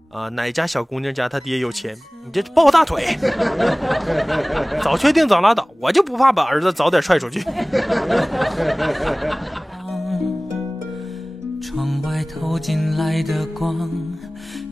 啊，哪家小姑娘家她爹有钱，你这抱大腿，早确定早拉倒，我就不怕把儿子早点踹出去。窗外透进来的光。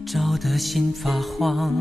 照得心发慌，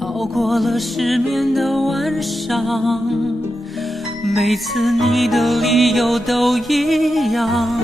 熬过了失眠的晚上。每次你的理由都一样，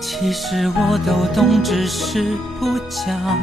其实我都懂，只是不讲。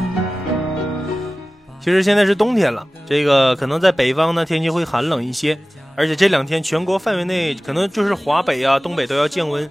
其实现在是冬天了，这个可能在北方呢天气会寒冷一些，而且这两天全国范围内可能就是华北啊、东北都要降温。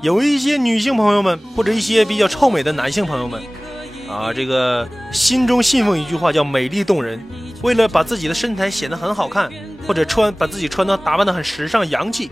有一些女性朋友们，或者一些比较臭美的男性朋友们。啊，这个心中信奉一句话叫“美丽动人”，为了把自己的身材显得很好看，或者穿把自己穿的打扮的很时尚洋气，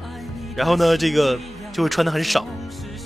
然后呢，这个就会穿的很少，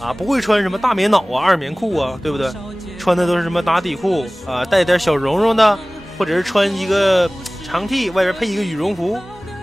啊，不会穿什么大棉袄啊、二棉裤啊，对不对？穿的都是什么打底裤啊，带点小绒绒的，或者是穿一个长 T 外边配一个羽绒服，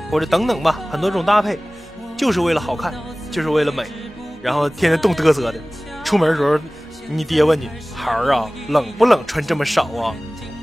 或者等等吧，很多种搭配，就是为了好看，就是为了美，然后天天冻嘚瑟的，出门的时候。你爹问你孩儿啊，冷不冷？穿这么少啊？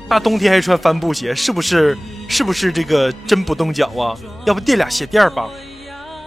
大冬天还穿帆布鞋，是不是？是不是这个真不冻脚啊？要不垫俩鞋垫吧？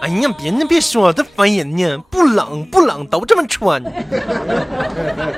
哎呀，别那别说，这烦人呢！不冷不冷，都这么穿。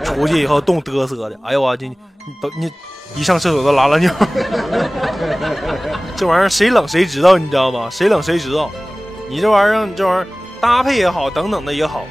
出去以后冻嘚瑟的，哎呦我这你都你一上厕所都拉拉尿。这玩意儿谁冷谁知道，你知道吗？谁冷谁知道。你这玩意儿，这玩意儿搭配也好，等等的也好。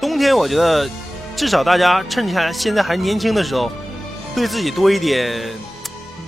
冬天我觉得。至少大家趁你还现在还年轻的时候，对自己多一点，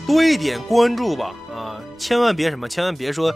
多一点关注吧啊！千万别什么，千万别说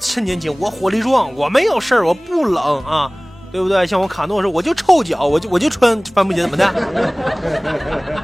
趁年轻我火力壮，我没有事儿，我不冷啊，对不对？像我卡诺说，我就臭脚，我就我就穿帆布鞋，怎么的？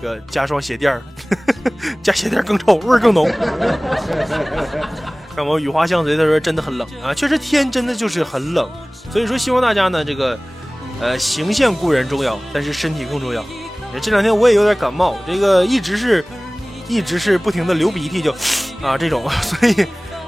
这个加双鞋垫儿，加鞋垫更臭，味儿更浓。看我雨花相随他说真的很冷啊，确实天真的就是很冷，所以说希望大家呢这个。呃，形象固然重要，但是身体更重要。这两天我也有点感冒，这个一直是，一直是不停的流鼻涕，就啊这种，所以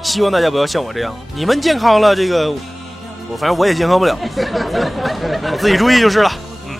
希望大家不要像我这样。你们健康了，这个我反正我也健康不了，我 自己注意就是了。嗯。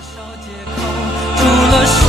除了说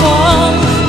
谎，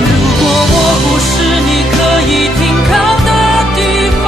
如果我不是你可以停靠的地方，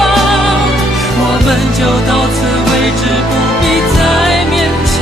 我们就到此为止，不必再勉强。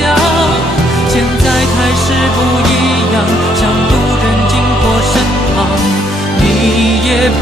现在开始不一样，像路人经过身旁，你也不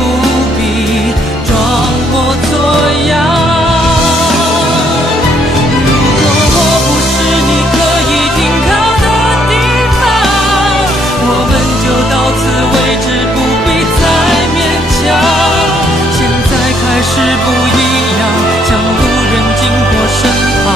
是不一样，像路人经过身旁，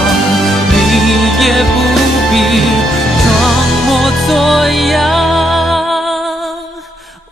你也不必装模作样。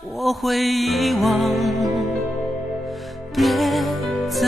我会遗忘，别再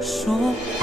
说谎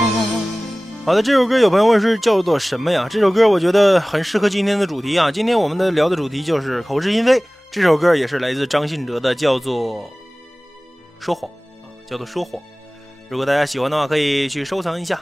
好的，这首歌有朋友问是叫做什么呀？这首歌我觉得很适合今天的主题啊。今天我们的聊的主题就是口是心非。这首歌也是来自张信哲的，叫做说谎啊，叫做说谎。如果大家喜欢的话，可以去收藏一下。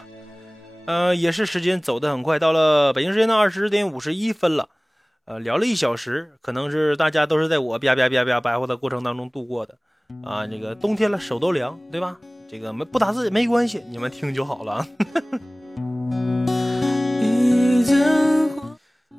呃，也是时间走得很快，到了北京时间的二十点五十一分了。呃，聊了一小时，可能是大家都是在我吧吧吧吧白话的过程当中度过的。啊，这个冬天了，手都凉，对吧？这个没不打字也没关系，你们听就好了。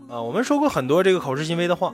啊，我们说过很多这个口是心非的话，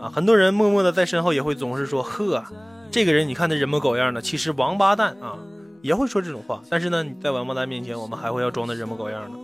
啊，很多人默默的在身后也会总是说，呵，这个人你看他人模狗样的，其实王八蛋啊，也会说这种话。但是呢，你在王八蛋面前，我们还会要装的人模狗样的，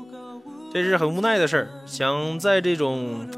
这是很无奈的事儿。想在这种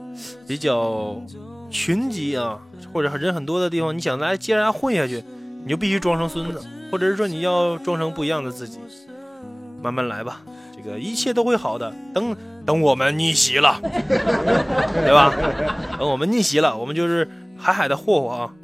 比较群集啊，或者人很多的地方，你想来接着混下去。你就必须装成孙子，或者是说你要装成不一样的自己，慢慢来吧，这个一切都会好的。等等我们逆袭了，对吧？等我们逆袭了，我们就是海海的霍霍啊！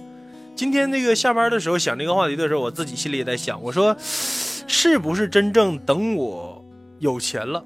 今天那个下班的时候想这个话题的时候，我自己心里也在想，我说是不是真正等我有钱了，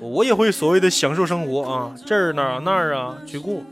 我也会所谓的享受生活啊，这儿那儿那儿啊去过。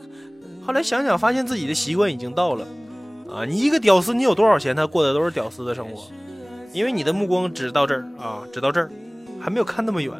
后来想想，发现自己的习惯已经到了。啊，你一个屌丝，你有多少钱，他过的都是屌丝的生活，因为你的目光只到这儿啊，只到这儿，还没有看那么远。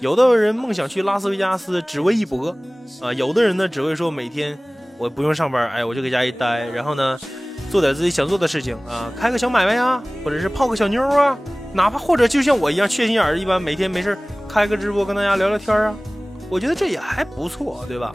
有的人梦想去拉斯维加斯，只为一搏啊；有的人呢，只会说每天我不用上班，哎，我就搁家一待，然后呢，做点自己想做的事情啊，开个小买卖呀，或者是泡个小妞啊，哪怕或者就像我一样缺心眼儿一般，每天没事开个直播跟大家聊聊天啊，我觉得这也还不错，对吧？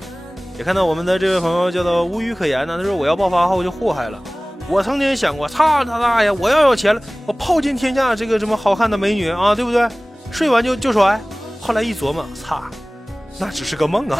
也看到我们的这位朋友叫做无语可言呢，他说我要爆发后就祸害了。我曾经想过，操他大爷！我要有钱了，我泡尽天下这个什么好看的美女啊，对不对？睡完就就甩。后来一琢磨，操，那只是个梦啊，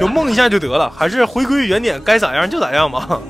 就梦一下就得了，还是回归原点，该咋样就咋样吧。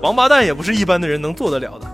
王八蛋也不是一般的人能做得了的。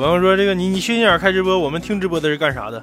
王说这个你你缺心眼开直播，我们听直播的是干啥的？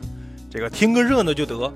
这个听个热闹就得，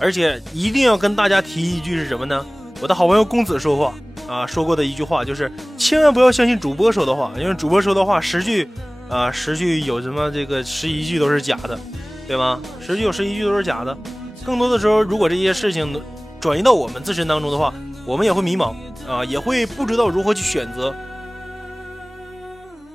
而且一定要跟大家提一句是什么呢？我的好朋友公子说话啊说过的一句话就是，千万不要相信主播说的话，因为主播说的话十句啊十句有什么这个十一句都是假的，对吗？十句有十一句都是假的。更多的时候，如果这些事情转移到我们自身当中的话，我们也会迷茫啊，也会不知道如何去选择。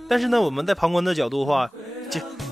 但是呢，我们在旁观的角度的话。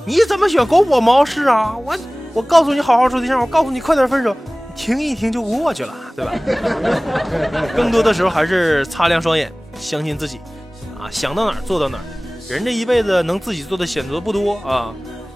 你怎么选狗我毛事啊？我我告诉你好好处对象，我告诉你快点分手，听一听就过去了，对吧？更多的时候还是擦亮双眼，相信自己啊，想到哪儿做到哪儿。人这一辈子能自己做的选择不多啊，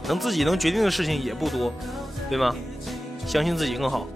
能自己能决定的事情也不多，对吗？相信自己更好。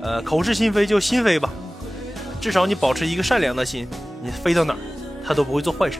呃，口是心非就心非吧，至少你保持一个善良的心，你飞到哪儿，他都不会做坏事。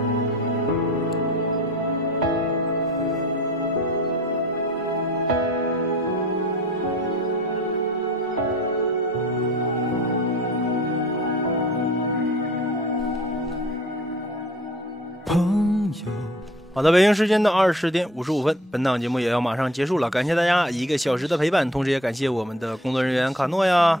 好的，北京时间的二十点五十五分，本档节目也要马上结束了。感谢大家一个小时的陪伴，同时也感谢我们的工作人员卡诺呀、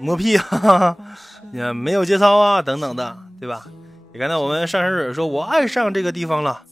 磨屁啊、没有节操啊等等的，对吧？也看到我们上山水说：“我爱上这个地方了，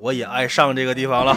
我也爱上这个地方了，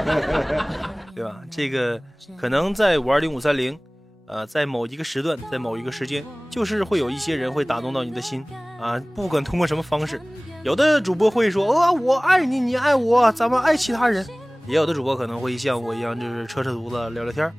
对吧？”这个可能在五二零五三零，呃，在某一个时段，在某一个时间，就是会有一些人会打动到你的心啊，不管通过什么方式，有的主播会说呃，我爱你，你爱我，咱们爱其他人，也有的主播可能会像我一样，就是扯扯犊子聊聊天，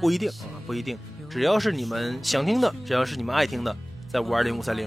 不一定啊，不一定，只要是你们想听的，只要是你们爱听的，在五二零五三零，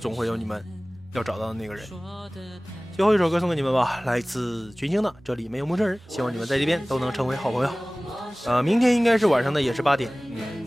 总会有你们要找到的那个人。最后一首歌送给你们吧，来自群星的《这里没有陌生人》，希望你们在这边都能成为好朋友。呃，明天应该是晚上的，也是八点。嗯，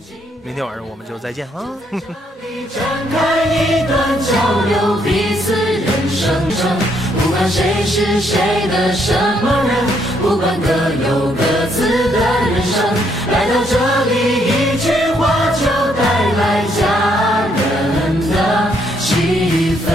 明天晚上我们就再见啊！展开一段交流，彼此人生程。不管谁是谁的什么人，不管各有各自的人生。来到这里，一句话就带来家人的气氛。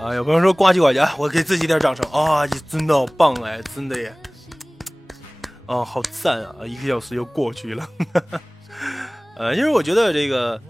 啊，有朋友说呱唧呱唧，我给自己点掌声啊！你真的好棒哎，真的耶！啊，好赞啊！一个小时又过去了。呃，因为我觉得这个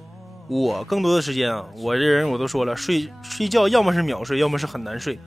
我更多的时间啊，我这人我都说了，睡睡觉要么是秒睡，要么是很难睡。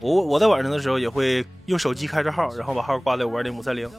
我我在晚上的时候也会用手机开着号，然后把号挂在五二零五三零，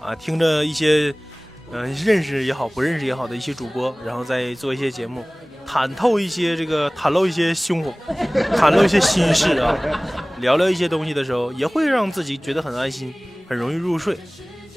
啊，听着一些嗯、认识也好，不认识也好的一些主播，然后再做一些节目。袒透一些这个，袒露一些胸怀，袒露一些心事啊，聊聊一些东西的时候，也会让自己觉得很安心，很容易入睡。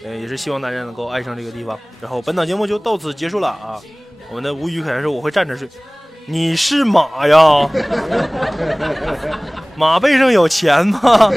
呃，也是希望大家能够爱上这个地方。然后本档节目就到此结束了啊！我们的吴语可能是我会站着睡，你是马呀？马背上有钱吗？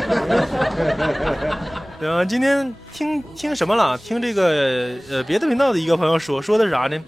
对啊，今天听听什么了？听这个呃别的频道的一个朋友说说的啥呢？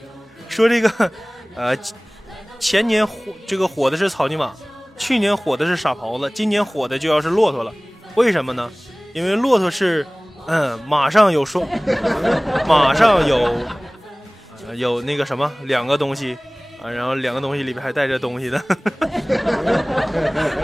说这个呃。前年火这个火的是草泥马，去年火的是傻狍子，今年火的就要是骆驼了。为什么呢？因为骆驼是，嗯，马上有双，马上有，有那个什么两个东西啊，然后两个东西里边还带着东西的。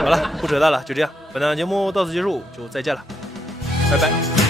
好了，不扯淡了，就这样，本档节目到此结束，就再见了，拜拜。